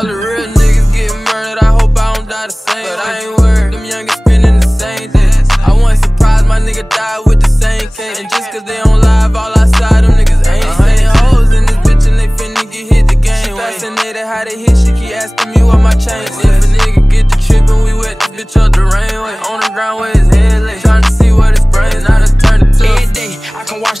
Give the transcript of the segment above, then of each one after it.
All the real niggas getting murdered, I hope I don't die the same. But I ain't worried, them youngins spending the same day. I wasn't surprised my nigga died with the same case. And just cause they on live all outside, them niggas ain't uh-huh. saying hoes in this bitch and they finna get hit the game. She fascinated how they hit, she keep asking me what my chain is. If a nigga get the trippin', we wet this bitch up the rainway. On the ground where his head lay. Tryna see what his brain, I done turned it to Every day, I can watch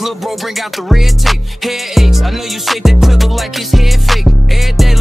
Lil' Bro bring out the red tape. Head aches, I know you say that look like his head fake. Every day,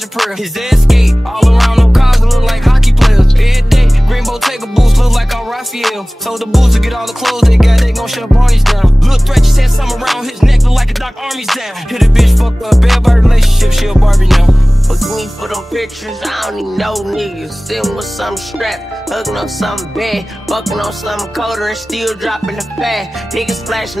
before the Fajr prayer. His ass skate, all around them cars that look like hockey players. Every day, Green Bottega boots look like I'm Raphael. Told the boots to get all the clothes they got, they gon' shut Barney's down. Lil' Threat just had something around his neck, look like a Doc Army's down. Hit a bitch fucked up, bad by relationship, she a Barbie now. Fuck me for them pictures, I don't need no niggas. Sitting with some strap, hugging on something bad, fucking on something colder and still dropping the pad. Niggas flashing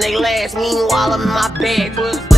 they last, meanwhile I'm in my bag. Pussy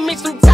remix from